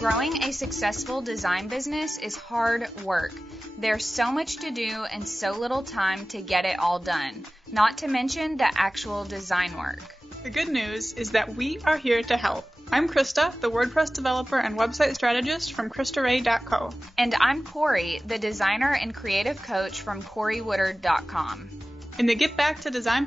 Growing a successful design business is hard work. There's so much to do and so little time to get it all done, not to mention the actual design work. The good news is that we are here to help. I'm Krista, the WordPress developer and website strategist from KristaRay.co. And I'm Corey, the designer and creative coach from CoreyWoodard.com. In the Get Back to Design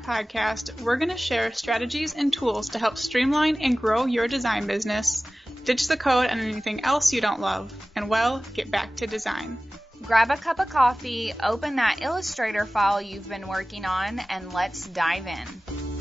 podcast, we're going to share strategies and tools to help streamline and grow your design business, ditch the code and anything else you don't love, and well, get back to design. Grab a cup of coffee, open that Illustrator file you've been working on, and let's dive in.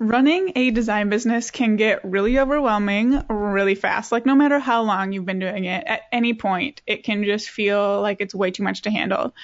Running a design business can get really overwhelming really fast. Like, no matter how long you've been doing it, at any point, it can just feel like it's way too much to handle.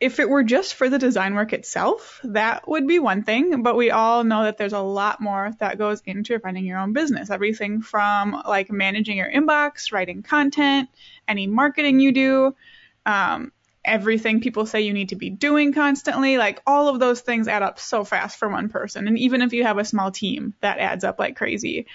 If it were just for the design work itself, that would be one thing, but we all know that there's a lot more that goes into running your own business. Everything from like managing your inbox, writing content, any marketing you do, um, everything people say you need to be doing constantly. Like all of those things add up so fast for one person. And even if you have a small team, that adds up like crazy.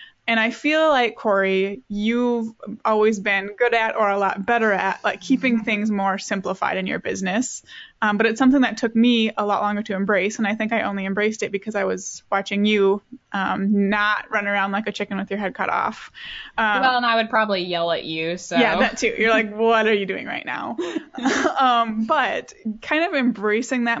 And I feel like Corey, you've always been good at or a lot better at like keeping mm-hmm. things more simplified in your business. Um, but it's something that took me a lot longer to embrace, and I think I only embraced it because I was watching you um, not run around like a chicken with your head cut off. Um, well, and I would probably yell at you. So yeah, that too. You're like, what are you doing right now? um, but kind of embracing that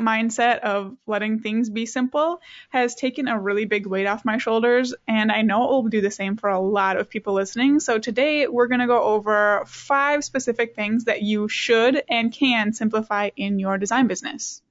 mindset of letting things be simple has taken a really big weight off my shoulders, and I know it will do the same for a lot of people listening. So today we're gonna go over five specific things that you should and can simplify in your design design business?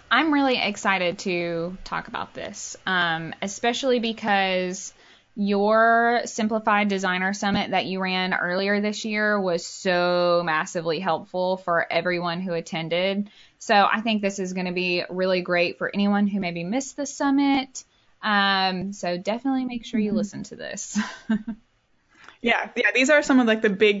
I'm really excited to talk about this, um, especially because your Simplified Designer Summit that you ran earlier this year was so massively helpful for everyone who attended. So I think this is going to be really great for anyone who maybe missed the summit. Um, so definitely make sure you mm-hmm. listen to this. yeah, yeah, these are some of like the big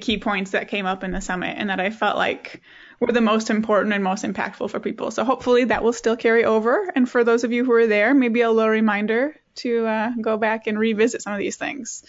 key points that came up in the summit and that I felt like were the most important and most impactful for people. So hopefully that will still carry over. And for those of you who are there, maybe a little reminder to uh, go back and revisit some of these things.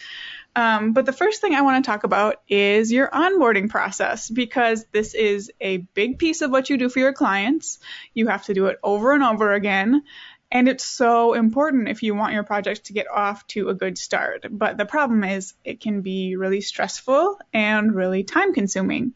Um, but the first thing I want to talk about is your onboarding process because this is a big piece of what you do for your clients. You have to do it over and over again. And it's so important if you want your project to get off to a good start. But the problem is it can be really stressful and really time consuming.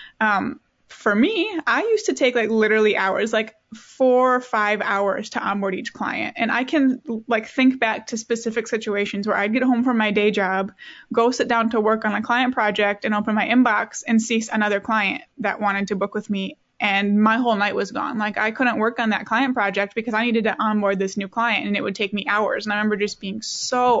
Um, for me, I used to take like literally hours, like four or five hours to onboard each client. And I can like think back to specific situations where I'd get home from my day job, go sit down to work on a client project and open my inbox and see another client that wanted to book with me. And my whole night was gone. Like I couldn't work on that client project because I needed to onboard this new client and it would take me hours. And I remember just being so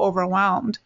overwhelmed.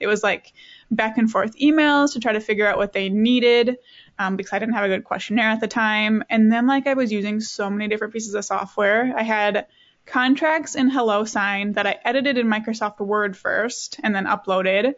It was like back and forth emails to try to figure out what they needed um, because I didn't have a good questionnaire at the time. And then like I was using so many different pieces of software. I had contracts in HelloSign that I edited in Microsoft Word first and then uploaded.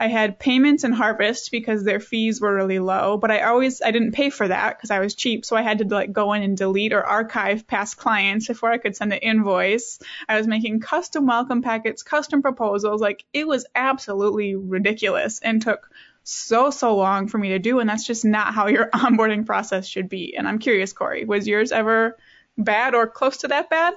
I had payments in Harvest because their fees were really low, but I always I didn't pay for that because I was cheap, so I had to like go in and delete or archive past clients before I could send an invoice. I was making custom welcome packets, custom proposals, like it was absolutely ridiculous and took so, so long for me to do. And that's just not how your onboarding process should be. And I'm curious, Corey, was yours ever bad or close to that bad?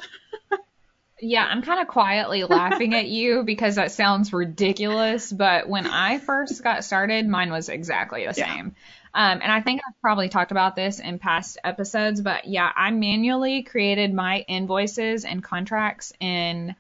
yeah, I'm kind of quietly laughing at you because that sounds ridiculous. But when I first got started, mine was exactly the yeah. same. Um, and I think I've probably talked about this in past episodes, but yeah, I manually created my invoices and contracts in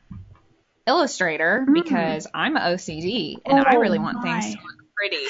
Illustrator mm. because I'm OCD and oh, I really want my. things to look pretty.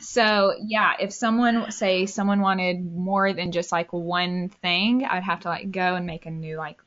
so yeah, if someone say someone wanted more than just like one thing, I'd have to like go and make a new like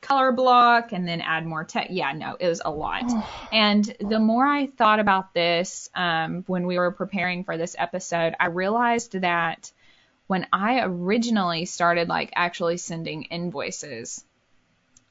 color block and then add more text. Yeah, no, it was a lot. and the more I thought about this um, when we were preparing for this episode, I realized that when I originally started like actually sending invoices,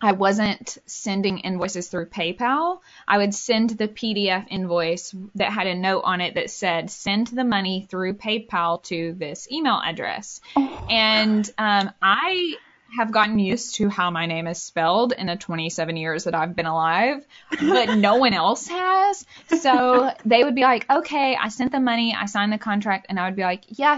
I wasn't sending invoices through PayPal. I would send the PDF invoice that had a note on it that said, send the money through PayPal to this email address. Oh, and um, I have gotten used to how my name is spelled in the 27 years that I've been alive, but no one else has. So they would be like, okay, I sent the money, I signed the contract, and I would be like, yeah,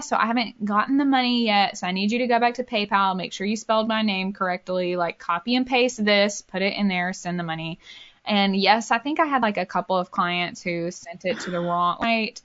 so I haven't gotten the money yet, so I need you to go back to PayPal, make sure you spelled my name correctly, like copy and paste this, put it in there, send the money. And yes, I think I had like a couple of clients who sent it to the wrong right.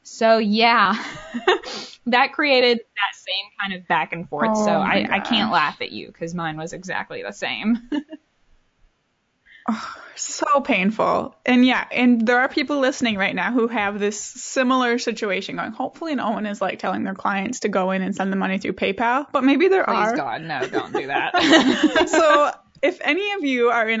So yeah, that created that same kind of back and forth. Oh so I, I can't laugh at you because mine was exactly the same. oh, so painful. And yeah, and there are people listening right now who have this similar situation going. Hopefully, no one is like telling their clients to go in and send the money through PayPal, but maybe there Please are. Please God, no, don't do that. so if any of you are in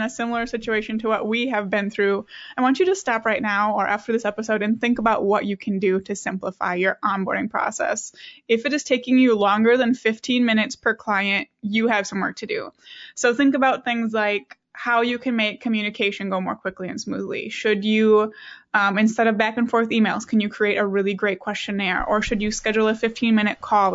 a similar situation to what we have been through, I want you to stop right now or after this episode and think about what you can do to simplify your onboarding process. If it is taking you longer than 15 minutes per client, you have some work to do. So think about things like how you can make communication go more quickly and smoothly. Should you, um, instead of back and forth emails, can you create a really great questionnaire? Or should you schedule a 15 minute call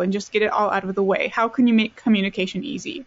and just get it all out of the way? How can you make communication easy?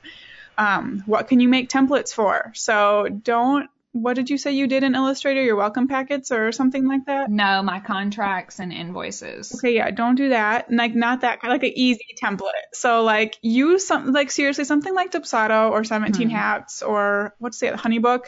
Um, what can you make templates for? So don't what did you say you did in Illustrator? Your welcome packets or something like that? No, my contracts and invoices. Okay, yeah, don't do that. Like not that kind. like an easy template. So like use some like seriously something like Dubsado or 17 hmm. Hats or what's the Honeybook.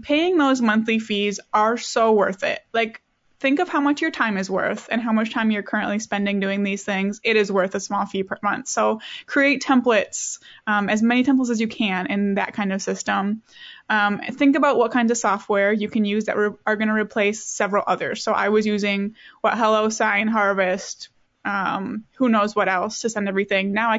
Paying those monthly fees are so worth it. Like think of how much your time is worth and how much time you're currently spending doing these things. It is worth a small fee per month. So create templates, um, as many templates as you can in that kind of system. Um, think about what kinds of software you can use that re- are going to replace several others. So I was using what Hello Sign, Harvest, um, who knows what else to send everything. Now I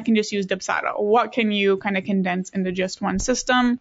can just use Dubsado. What can you kind of condense into just one system?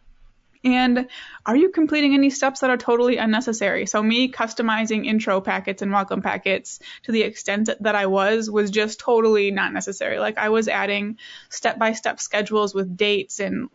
And are you completing any steps that are totally unnecessary? So me customizing intro packets and welcome packets to the extent that I was was just totally not necessary. Like I was adding step by step schedules with dates and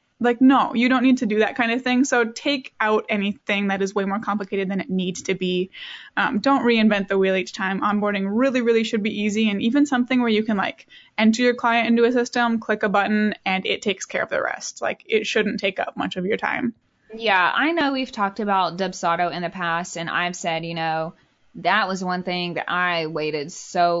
like, no, you don't need to do that kind of thing. So take out anything that is way more complicated than it needs to be. Um, don't reinvent the wheel each time. Onboarding really, really should be easy and even something where you can like enter your client into a system, click a button, and it takes care of the rest. Like it shouldn't take up much of your time. Yeah, I know we've talked about Dubsado in the past, and I've said, you know, that was one thing that I waited so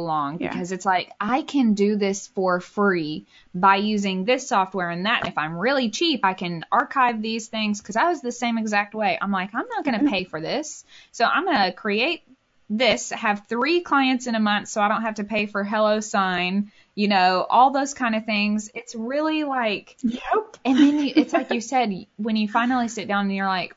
long because it's like I can do this for free by using this software and that. If I'm really cheap, I can archive these things because I was the same exact way. I'm like, I'm not going to mm-hmm. pay for this. So I'm going to create this, have three clients in a month so I don't have to pay for HelloSign you know, all those kind of things. It's really like, yep. And then you, it's like you said, when you finally sit down and you're like,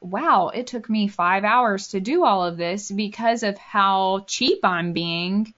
wow, it took me five hours to do all of this because of how cheap I'm being.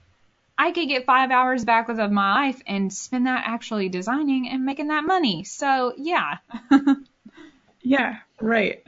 I could get five hours back of my life and spend that actually designing and making that money. So yeah. yeah, right.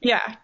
Yeah,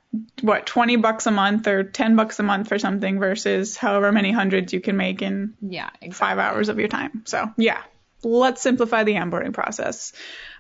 what 20 bucks a month or 10 bucks a month for something versus however many hundreds you can make in yeah exactly. five hours of your time. So yeah. Let's simplify the onboarding process.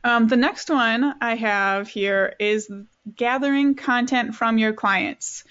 Um, the next one i have here is gathering content from your clients.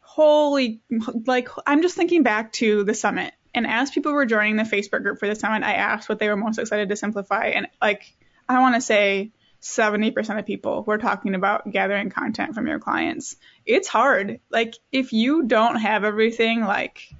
Holy like i'm just thinking back to the summit. And as people were joining the facebook group for the summit i asked what they were most excited to simplify. And like i want to say 70% of people were talking about gathering content from your clients. It's hard. Like if you don't have everything like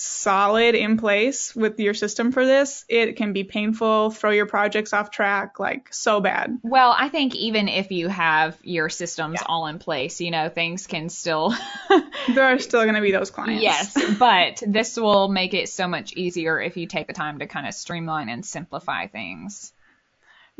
solid in place with your system for this, it can be painful, throw your projects off track, like so bad. Well, I think even if you have your systems yeah. all in place, you know, things can still there are still going to be those clients. Yes, but this will make it so much easier if you take the time to kind of streamline and simplify things.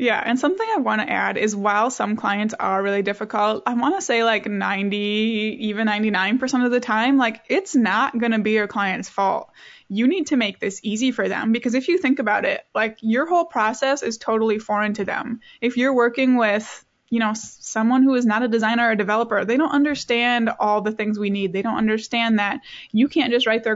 Yeah, and something I want to add is while some clients are really difficult, I want to say like 90, even 99% of the time, like it's not going to be your client's fault. You need to make this easy for them because if you think about it, like your whole process is totally foreign to them. If you're working with you know, someone who is not a designer or a developer, they don't understand all the things we need. They don't understand that you can't just write their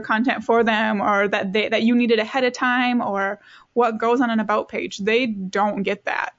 content for them or that they, that you need it ahead of time or what goes on an about page. They don't get that.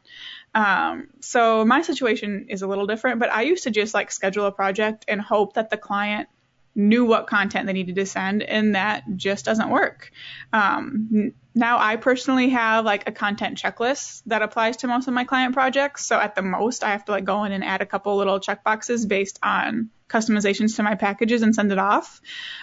Um, so my situation is a little different, but I used to just like schedule a project and hope that the client knew what content they needed to send, and that just doesn't work. Um, now I personally have like a content checklist that applies to most of my client projects. So at the most, I have to like go in and add a couple little checkboxes based on customizations to my packages and send it off.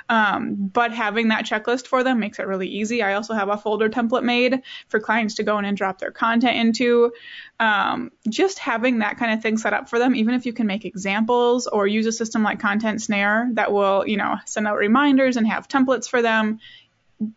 Um, but having that checklist for them makes it really easy. I also have a folder template made for clients to go in and drop their content into. Um, just having that kind of thing set up for them, even if you can make examples or use a system like Content Snare that will, you know, send out reminders and have templates for them.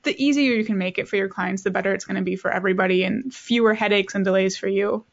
The easier you can make it for your clients, the better it's going to be for everybody and fewer headaches and delays for you.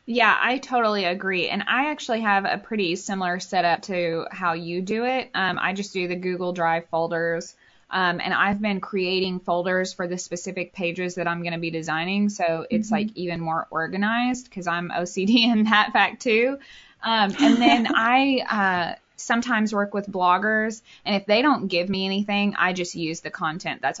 Yeah, I totally agree. And I actually have a pretty similar setup to how you do it. Um, I just do the Google Drive folders. Um, and I've been creating folders for the specific pages that I'm going to be designing. So it's mm-hmm. like even more organized because I'm OCD in that fact too. Um, and then I, uh, sometimes work with bloggers and if they don't give me anything, I just use the content that's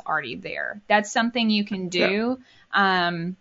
already there. That's something you can do. Um,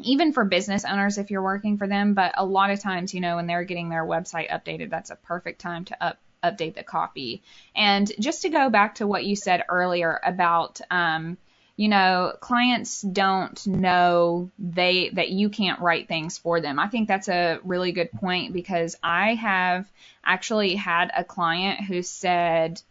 even for business owners if you're working for them, but a lot of times, you know, when they're getting their website updated, that's a perfect time to up, update the copy. And just to go back to what you said earlier about, um, you know, clients don't know they that you can't write things for them. I think that's a really good point because I have actually had a client who said,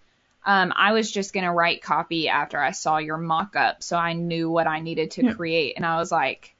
um, I was just gonna write copy after I saw your mock up, so I knew what I needed to yeah. create, and I was like,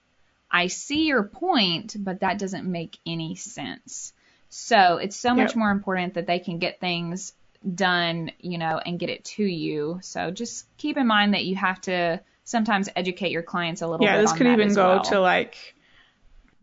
I see your point, but that doesn't make any sense. So it's so much more important that they can get things done, you know, and get it to you. So just keep in mind that you have to sometimes educate your clients a little yeah, bit. Yeah, this could even go well. to like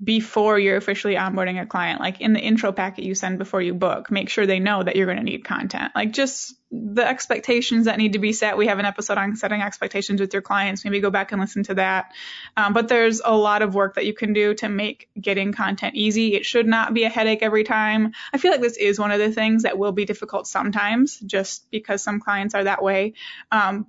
before you're officially onboarding a client, like in the intro packet you send before you book, make sure they know that you're going to need content. Like just the expectations that need to be set. We have an episode on setting expectations with your clients. Maybe go back and listen to that. Um, but there's a lot of work that you can do to make getting content easy. It should not be a headache every time. I feel like this is one of the things that will be difficult sometimes just because some clients are that way. Um,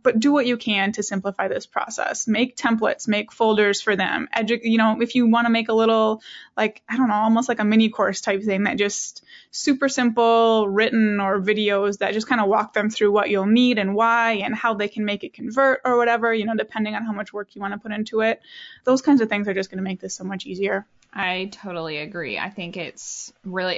but do what you can to simplify this process. Make templates, make folders for them. Edu- you know, if you want to make a little, like, I don't know, almost like a mini course type thing that just super simple written or videos that just kind of walk them through what you'll need and why and how they can make it convert or whatever, you know, depending on how much work you want to put into it. Those kinds of things are just going to make this so much easier. I totally agree. I think it's really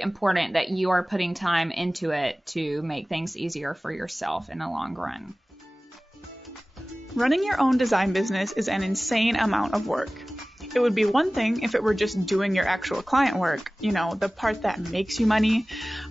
important that you are putting time into it to make things easier for yourself in the long run. Running your own design business is an insane amount of work. It would be one thing if it were just doing your actual client work, you know, the part that makes you money,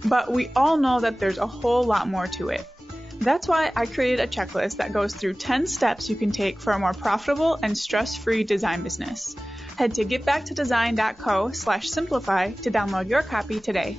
but we all know that there's a whole lot more to it. That's why I created a checklist that goes through 10 steps you can take for a more profitable and stress-free design business. Head to getbacktodesign.co slash simplify to download your copy today.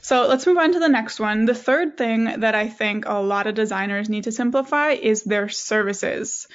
So let's move on to the next one. The third thing that I think a lot of designers need to simplify is their services.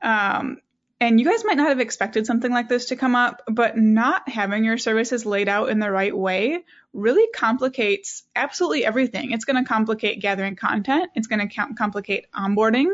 Um, and you guys might not have expected something like this to come up, but not having your services laid out in the right way really complicates absolutely everything. It's going to complicate gathering content. It's going to complicate onboarding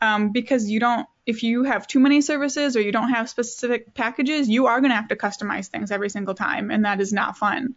um, because you don't if you have too many services or you don't have specific packages, you are going to have to customize things every single time, and that is not fun.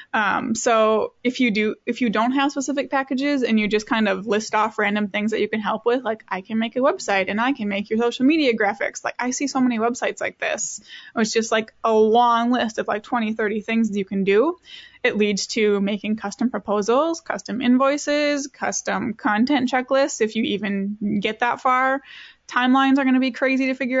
Um, so if you do, if you don't have specific packages and you just kind of list off random things that you can help with, like I can make a website and I can make your social media graphics. Like I see so many websites like this. It's just like a long list of like 20, 30 things you can do. It leads to making custom proposals, custom invoices, custom content checklists if you even get that far timelines are going to be crazy to figure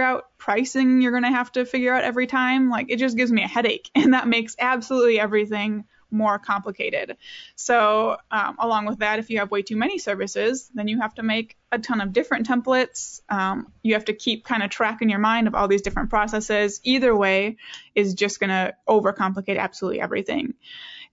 out. Pricing you're going to have to figure out every time. Like it just gives me a headache, and that makes absolutely everything more complicated. So, um, along with that, if you have way too many services, then you have to make a ton of different templates. Um, you have to keep kind of track in your mind of all these different processes. Either way is just going to overcomplicate absolutely everything.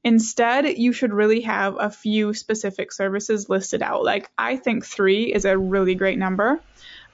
Instead, you should really have a few specific services listed out. Like, I think three is a really great number.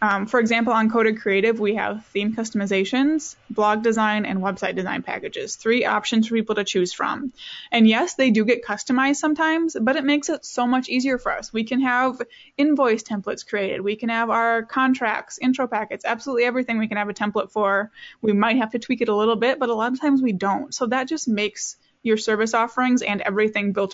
Um, for example, on Coded Creative, we have theme customizations, blog design, and website design packages. Three options for people to choose from. And yes, they do get customized sometimes, but it makes it so much easier for us. We can have invoice templates created. We can have our contracts, intro packets, absolutely everything we can have a template for. We might have to tweak it a little bit, but a lot of times we don't. So that just makes your service offerings and everything built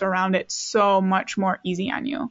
around it so much more easy on you.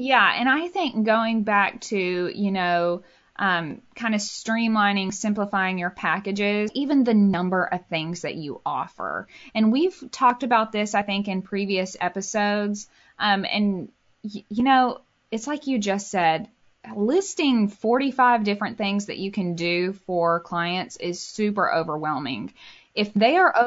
Yeah, and I think going back to, you know, um, kind of streamlining, simplifying your packages, even the number of things that you offer. And we've talked about this, I think, in previous episodes. Um, and, y- you know, it's like you just said, listing 45 different things that you can do for clients is super overwhelming. If they are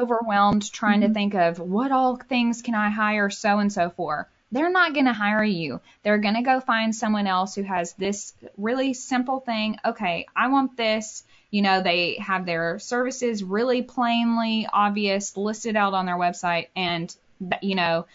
overwhelmed trying mm-hmm. to think of what all things can I hire so and so for, they're not going to hire you. They're going to go find someone else who has this really simple thing. Okay, I want this. You know, they have their services really plainly obvious listed out on their website and you know,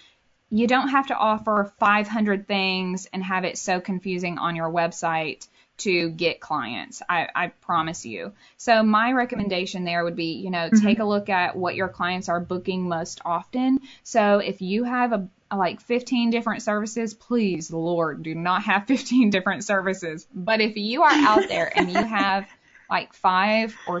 you don't have to offer 500 things and have it so confusing on your website to get clients. I, I promise you. So my recommendation there would be, you know, mm-hmm. take a look at what your clients are booking most often. So if you have a like 15 different services, please, Lord, do not have 15 different services. But if you are out there and you have like five or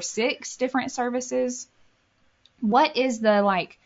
six different services, what is the like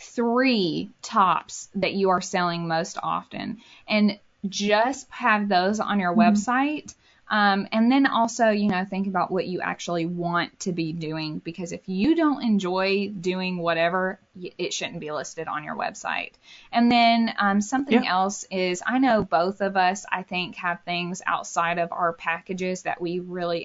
three tops that you are selling most often? And just have those on your mm-hmm. website um, and then also, you know, think about what you actually want to be doing because if you don't enjoy doing whatever, it shouldn't be listed on your website. And then um, something yeah. else is I know both of us, I think, have things outside of our packages that we really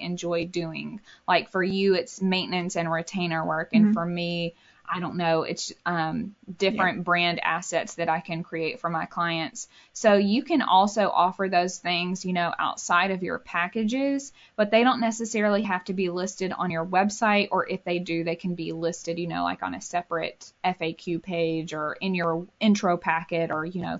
enjoy doing. Like for you, it's maintenance and retainer work. And mm-hmm. for me, I don't know, it's um, different yeah. brand assets that I can create for my clients. So you can also offer those things, you know, outside of your packages, but they don't necessarily have to be listed on your website, or if they do, they can be listed, you know, like on a separate FAQ page or in your intro packet or, you know,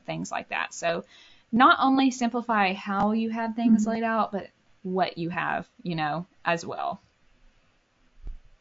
things like that. So not only simplify how you have things mm-hmm. laid out, but what you have, you know, as well.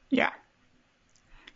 Yeah,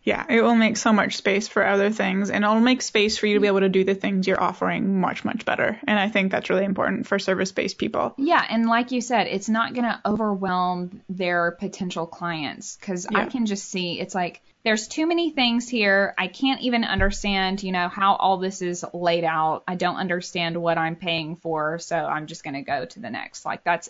yeah, it will make so much space for other things and it'll make space for you to be able to do the things you're offering much, much better. And I think that's really important for service based people. Yeah. And like you said, it's not going to overwhelm their potential clients because yeah. I can just see it's like there's too many things here. I can't even understand, you know, how all this is laid out. I don't understand what I'm paying for. So I'm just going to go to the next. Like that's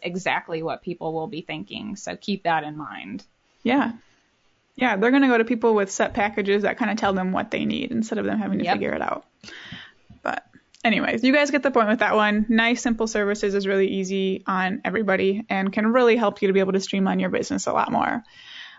exactly what people will be thinking. So keep that in mind. Yeah. Yeah, they're going to go to people with set packages that kind of tell them what they need instead of them having to yep. figure it out. But anyways, you guys get the point with that one. Nice, simple services is really easy on everybody and can really help you to be able to streamline your business a lot more.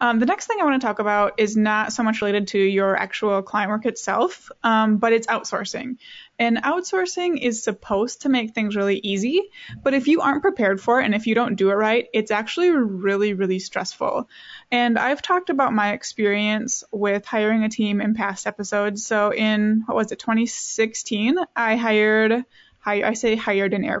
Um, the next thing I want to talk about is not so much related to your actual client work itself, um, but it's outsourcing. And outsourcing is supposed to make things really easy, but if you aren't prepared for it and if you don't do it right, it's actually really, really stressful. And I've talked about my experience with hiring a team in past episodes. So in, what was it, 2016, I hired I say hired in air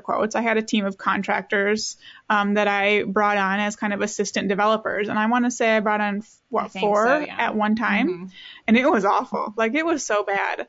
quotes. I had a team of contractors um, that I brought on as kind of assistant developers, and I want to say I brought on what four so, yeah. at one time, mm-hmm. and it was awful. Like it was so bad.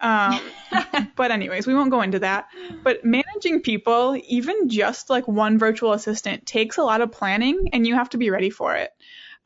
Um, but anyways, we won't go into that. But managing people, even just like one virtual assistant, takes a lot of planning, and you have to be ready for it.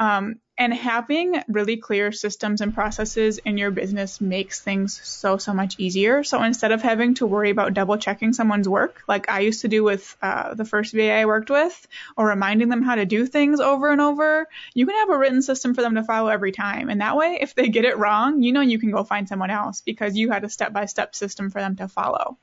Um, and having really clear systems and processes in your business makes things so, so much easier. So instead of having to worry about double checking someone's work, like I used to do with uh, the first VA I worked with, or reminding them how to do things over and over, you can have a written system for them to follow every time. And that way, if they get it wrong, you know you can go find someone else because you had a step by step system for them to follow.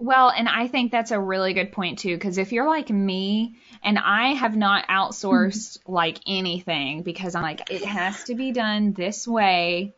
Well, and I think that's a really good point too, because if you're like me and I have not outsourced like anything because I'm like, it has to be done this way.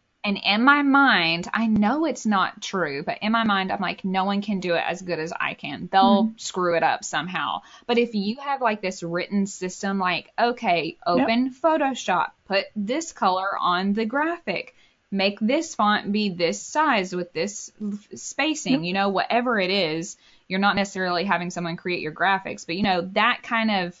And in my mind, I know it's not true, but in my mind, I'm like, no one can do it as good as I can. They'll mm-hmm. screw it up somehow. But if you have like this written system, like, okay, open yep. Photoshop, put this color on the graphic, make this font be this size with this spacing, you know, whatever it is. You're not necessarily having someone create your graphics, but you know, that kind of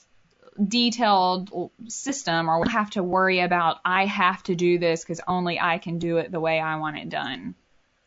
detailed system or have to worry about I have to do this because only I can do it the way I want it done.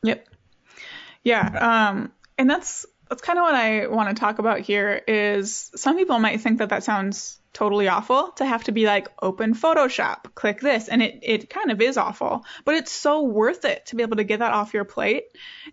Yep. Yeah. Um, and that's that's kind of what I want to talk about here is some people might think that that sounds totally awful to have to be like open Photoshop, click this, and it it kind of is awful, but it's so worth it to be able to get that off your plate.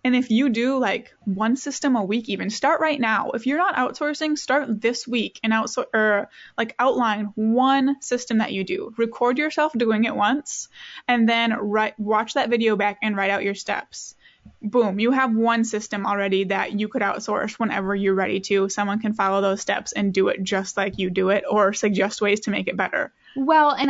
And if you do like one system a week even, start right now. If you're not outsourcing, start this week and outsource or like outline one system that you do. Record yourself doing it once and then write watch that video back and write out your steps boom, you have one system already that you could outsource whenever you're ready to. Someone can follow those steps and do it just like you do it or suggest ways to make it better. Well, and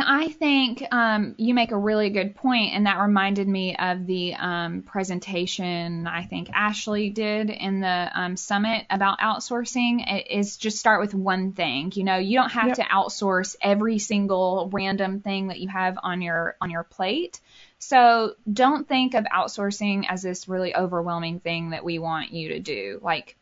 I think um, you make a really good point, and that reminded me of the um, presentation I think Ashley did in the um, summit about outsourcing. It is just start with one thing. You know, you don't have yep. to outsource every single random thing that you have on your on your plate. So don't think of outsourcing as this really overwhelming thing that we want you to do. Like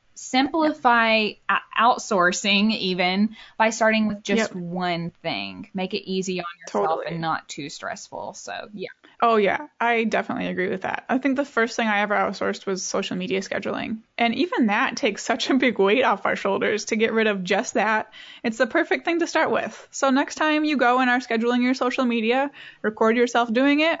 simplify outsourcing even by starting with just yep. one thing. Make it easy on yourself totally. and not too stressful. So, yeah. Oh, yeah, I definitely agree with that. I think the first thing I ever outsourced was social media scheduling. And even that takes such a big weight off our shoulders to get rid of just that. It's the perfect thing to start with. So next time you go and are scheduling your social media, record yourself doing it,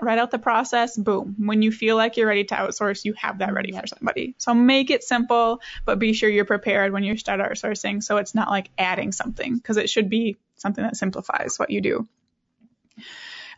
write out the process, boom. When you feel like you're ready to outsource, you have that ready for somebody. So make it simple, but be sure you're prepared when you start outsourcing so it's not like adding something because it should be something that simplifies what you do.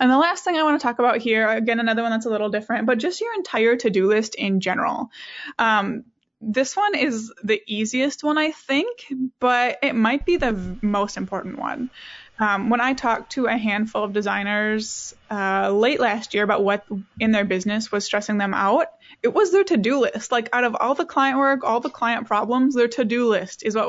And the last thing I want to talk about here, again, another one that's a little different, but just your entire to-do list in general. Um, this one is the easiest one, I think, but it might be the most important one. Um, when I talked to a handful of designers uh, late last year about what in their business was stressing them out, it was their to-do list. Like out of all the client work, all the client problems, their to-do list is what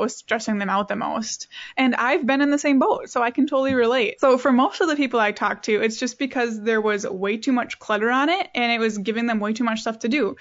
was stressing them out the most. And I've been in the same boat, so I can totally relate. So for most of the people I talked to, it's just because there was way too much clutter on it and it was giving them way too much stuff to do.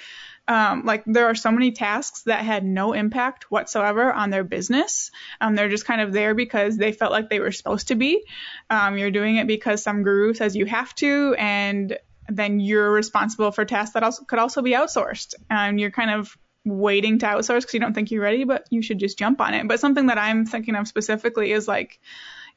Um, like there are so many tasks that had no impact whatsoever on their business. Um, they're just kind of there because they felt like they were supposed to be. Um, you're doing it because some guru says you have to, and then you're responsible for tasks that also could also be outsourced. And you're kind of waiting to outsource because you don't think you're ready, but you should just jump on it. But something that I'm thinking of specifically is like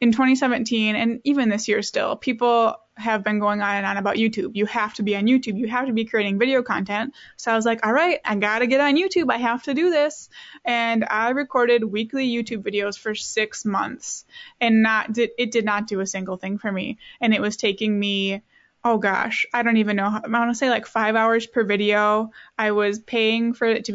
in 2017 and even this year still, people have been going on and on about YouTube. You have to be on YouTube. You have to be creating video content. So I was like, all right, I gotta get on YouTube. I have to do this. And I recorded weekly YouTube videos for six months and not it did not do a single thing for me. And it was taking me oh gosh, I don't even know. I want to say like five hours per video. I was paying for it to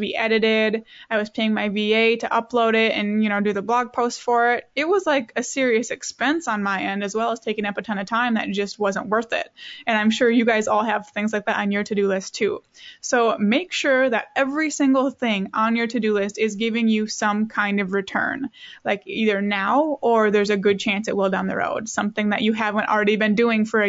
be edited. I was paying my VA to upload it and, you know, do the blog post for it. It was like a serious expense on my end as well as taking up a ton of time that just wasn't worth it. And I'm sure you guys all have things like that on your to-do list too. So make sure that every single thing on your to-do list is giving you some kind of return, like either now or there's a good chance it will down the road. Something that you haven't already been doing for a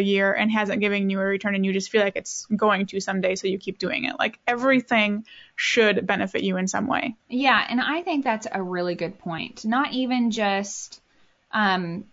year and hasn't given giving you a return and you just feel like it's going to someday, so you keep doing it. Like everything should benefit you in some way. Yeah, and I think that's a really good point. Not even just um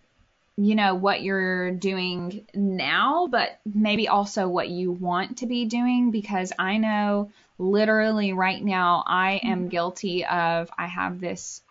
you know what you're doing now, but maybe also what you want to be doing because I know literally right now I am guilty of I have this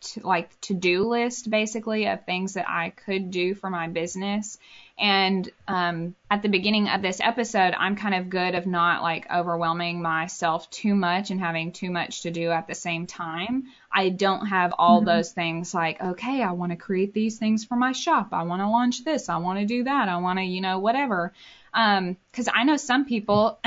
to, like to do list basically of things that I could do for my business. And um, at the beginning of this episode, I'm kind of good of not like overwhelming myself too much and having too much to do at the same time. I don't have all mm-hmm. those things like, okay, I want to create these things for my shop. I want to launch this. I want to do that. I want to, you know, whatever. Um, cause I know some people,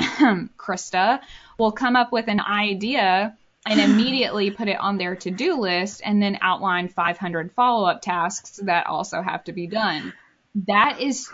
Krista, will come up with an idea and immediately put it on their to do list and then outline 500 follow up tasks that also have to be done. That is,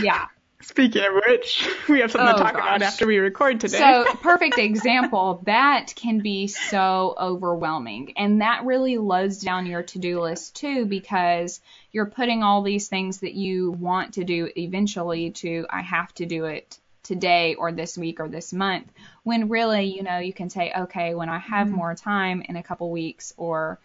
yeah. Speaking of which, we have something oh, to talk gosh. about after we record today. So, perfect example. That can be so overwhelming. And that really loads down your to do list too because you're putting all these things that you want to do eventually to, I have to do it today or this week or this month when really you know you can say okay when i have mm-hmm. more time in a couple weeks or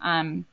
um,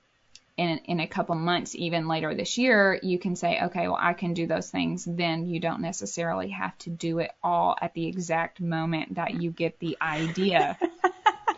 in, in a couple months even later this year you can say okay well i can do those things then you don't necessarily have to do it all at the exact moment that you get the idea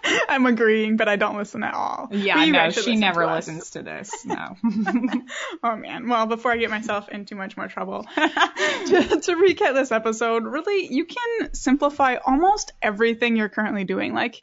I'm agreeing, but I don't listen at all. Yeah, no, she never to listens to this. No. oh man. Well, before I get myself into much more trouble, to, to recap this episode, really, you can simplify almost everything you're currently doing. Like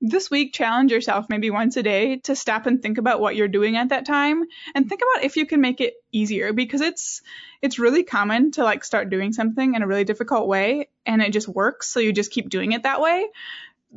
this week, challenge yourself maybe once a day to stop and think about what you're doing at that time and think about if you can make it easier because it's it's really common to like start doing something in a really difficult way and it just works so you just keep doing it that way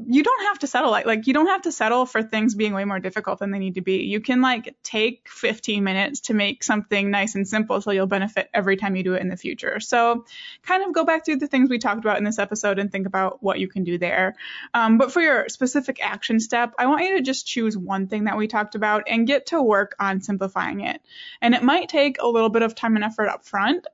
you don't have to settle like like you don't have to settle for things being way more difficult than they need to be. You can like take 15 minutes to make something nice and simple so you'll benefit every time you do it in the future. So kind of go back through the things we talked about in this episode and think about what you can do there. Um, but for your specific action step, I want you to just choose one thing that we talked about and get to work on simplifying it. And it might take a little bit of time and effort up front,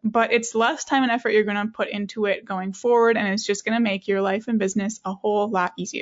but it's less time and effort you're going to put into it going forward and it's just going to make your life and business a whole lot easier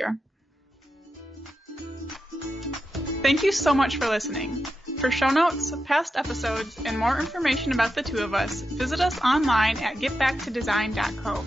Thank you so much for listening. For show notes, past episodes, and more information about the two of us, visit us online at getbacktodesign.co.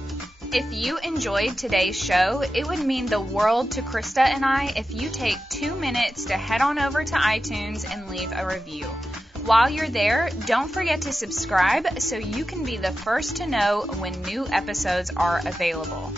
If you enjoyed today's show, it would mean the world to Krista and I if you take two minutes to head on over to iTunes and leave a review. While you're there, don't forget to subscribe so you can be the first to know when new episodes are available.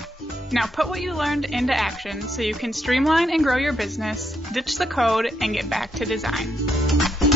Now put what you learned into action so you can streamline and grow your business, ditch the code, and get back to design.